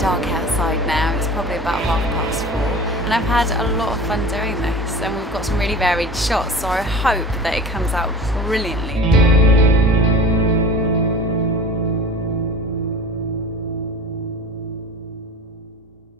dark outside now. It's probably about half past four. And I've had a lot of fun doing this and we've got some really varied shots so I hope that it comes out brilliantly.